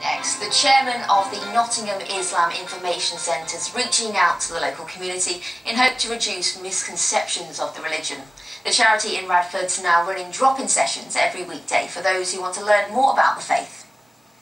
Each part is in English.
Next, the chairman of the Nottingham Islam Information Centre is reaching out to the local community in hope to reduce misconceptions of the religion. The charity in Radford's now running drop-in sessions every weekday for those who want to learn more about the faith.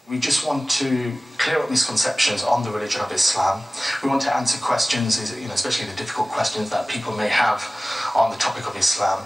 We just want to clear up misconceptions on the religion of Islam. We want to answer questions, you know, especially the difficult questions that people may have on the topic of Islam.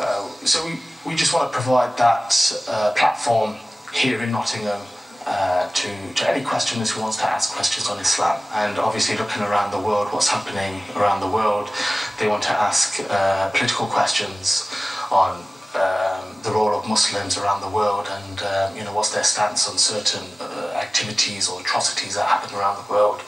Uh, so we, we just want to provide that uh, platform here in Nottingham uh, to, to any questioners who wants to ask questions on Islam. And obviously looking around the world, what's happening around the world, they want to ask uh, political questions on um, the role of Muslims around the world and um, you know what's their stance on certain uh, activities or atrocities that happen around the world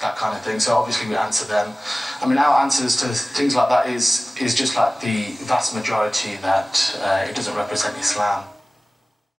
that kind of thing. So obviously we answer them. I mean our answers to things like that is is just like the vast majority that uh, it doesn't represent Islam